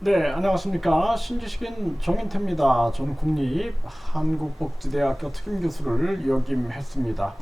네, 안녕하십니까. 신지식인 정인태입니다. 저는 국립 한국복지대학교 특임교수를 역임했습니다.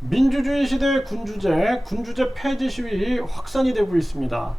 민주주의 시대 군주제, 군주제 폐지 시위 확산이 되고 있습니다.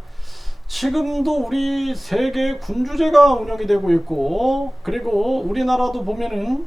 지금도 우리 세계 군주제가 운영이 되고 있고, 그리고 우리나라도 보면은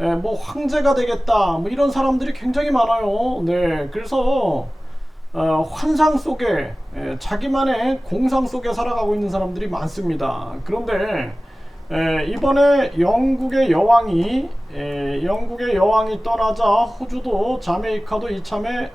에, 뭐 황제가 되겠다, 뭐 이런 사람들이 굉장히 많아요. 네, 그래서 어, 환상 속에 에, 자기만의 공상 속에 살아가고 있는 사람들이 많습니다. 그런데 에, 이번에 영국의 여왕이 에, 영국의 여왕이 떠나자 호주도 자메이카도 이참에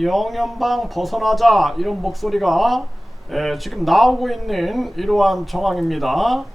영연방 벗어나자 이런 목소리가 에, 지금 나오고 있는 이러한 정황입니다.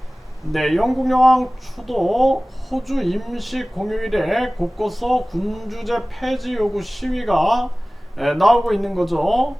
네, 영국 여왕 추도 호주 임시 공휴일에 곳곳서 군주제 폐지 요구 시위가 에, 나오고 있는 거죠.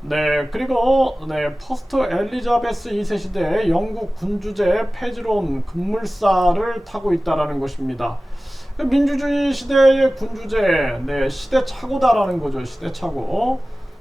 네, 그리고 네, 퍼스트 엘리자베스 2세 시대 영국 군주제 폐지론 급물살을 타고 있다라는 것입니다. 그 민주주의 시대의 군주제, 네, 시대착오다라는 거죠. 시대착오.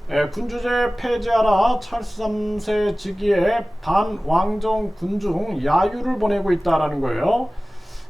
예, 군주제 폐지하라 찰스 3세 즉위에 반왕정 군중 야유를 보내고 있다라는 거예요.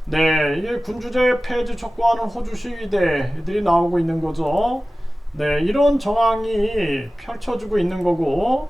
네, 이게 군주제 폐지 촉구하는 호주 시위대들이 나오고 있는 거죠. 네, 이런 정황이 펼쳐지고 있는 거고,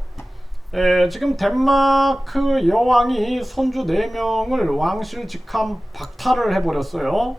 에, 지금 덴마크 여왕이 손주 4명을 왕실 직함 박탈을 해버렸어요.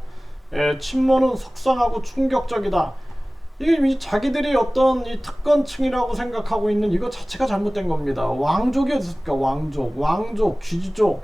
에, 침몰은 속상하고 충격적이다. 이게 이 자기들이 어떤 이 특권층이라고 생각하고 있는 이거 자체가 잘못된 겁니다. 왕족이 어딨습니까? 왕족, 왕족, 귀족.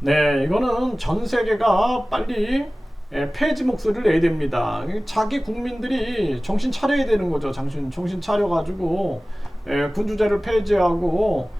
네, 이거는 전 세계가 빨리 예, 폐지 목소리를 내야 됩니다. 자기 국민들이 정신 차려야 되는 거죠. 정신 정신 차려가지고 예, 군주제를 폐지하고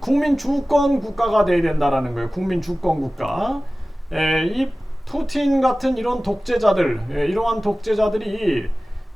국민 주권 국가가 돼야 된다라는 거예요. 국민 주권 국가. 예, 이 푸틴 같은 이런 독재자들, 예, 이러한 독재자들이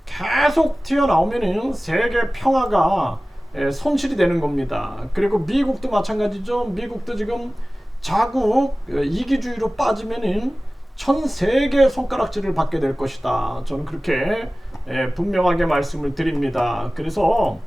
계속 튀어나오면은 세계 평화가 예, 손실이 되는 겁니다. 그리고 미국도 마찬가지죠. 미국도 지금 자국 예, 이기주의로 빠지면은 전 세계 손가락질을 받게 될 것이다. 저는 그렇게 예, 분명하게 말씀을 드립니다. 그래서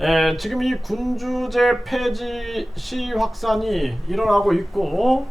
예, 지금 이 군주제 폐지 시 확산이 일어나고 있고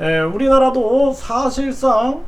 예, 우리나라도 사실상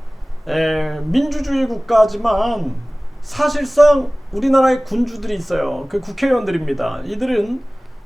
예, 민주주의 국가지만 사실상 우리나라에 군주들이 있어요. 그 국회의원들입니다. 이들은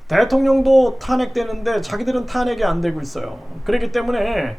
대통령도 탄핵되는데 자기들은 탄핵이 안 되고 있어요. 그렇기 때문에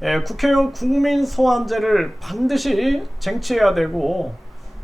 예, 국회의원 국민 소환제를 반드시 쟁취해야 되고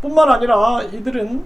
뿐만 아니라 이들은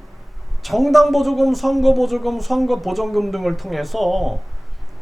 정당 보조금, 선거 보조금, 선거 보전금 등을 통해서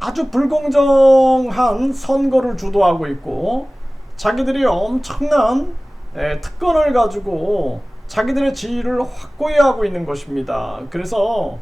아주 불공정한 선거를 주도하고 있고 자기들이 엄청난 예, 특권을 가지고 자기들의 지위를 확고히 하고 있는 것입니다. 그래서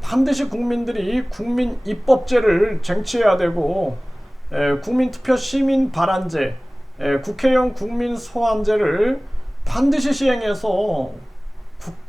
반드시 국민들이 국민 입법제를 쟁취해야 되고 에, 국민투표 시민 발안제, 에, 국회의원 국민 소환제를 반드시 시행해서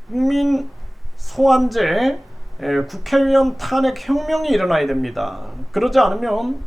국민 소환제, 에, 국회의원 탄핵 혁명이 일어나야 됩니다. 그러지 않으면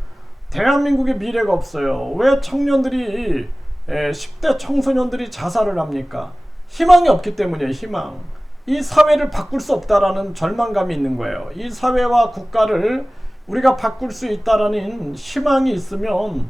대한민국의 미래가 없어요. 왜 청년들이 에, 10대 청소년들이 자살을 합니까? 희망이 없기 때문이에요. 희망. 이 사회를 바꿀 수 없다라는 절망감이 있는 거예요. 이 사회와 국가를 우리가 바꿀 수 있다라는 희망이 있으면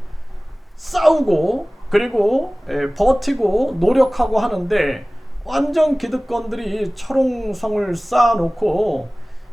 싸우고 그리고 에, 버티고 노력하고 하는데 완전 기득권들이 철옹성을 쌓아놓고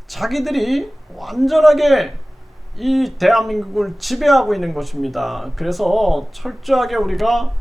자기들이 완전하게 이 대한민국을 지배하고 있는 것입니다. 그래서 철저하게 우리가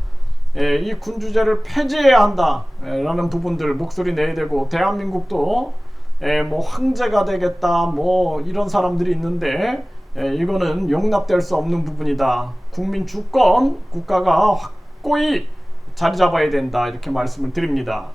에, 이 군주제를 폐지해야 한다라는 부분들 목소리 내야 되고 대한민국도 에, 뭐 황제가 되겠다 뭐 이런 사람들이 있는데 에, 이거는 용납될 수 없는 부분이다. 국민 주권 국가가 확고히 자리 잡아야 된다 이렇게 말씀을 드립니다.